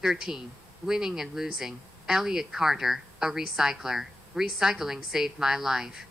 13. Winning and losing. Elliot Carter, a recycler. Recycling saved my life.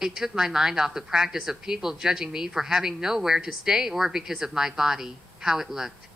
It took my mind off the practice of people judging me for having nowhere to stay or because of my body, how it looked.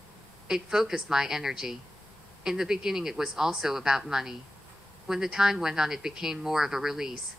It focused my energy. In the beginning, it was also about money. When the time went on, it became more of a release.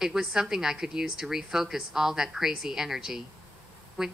It was something I could use to refocus all that crazy energy. When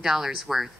dollars worth.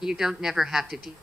You don't never have to de-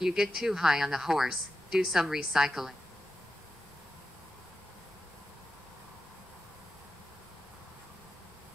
You get too high on the horse, do some recycling.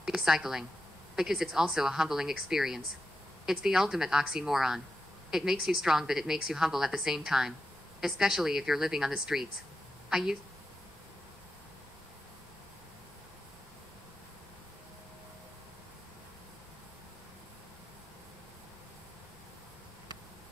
Recycling. Because it's also a humbling experience. It's the ultimate oxymoron. It makes you strong, but it makes you humble at the same time. Especially if you're living on the streets. I use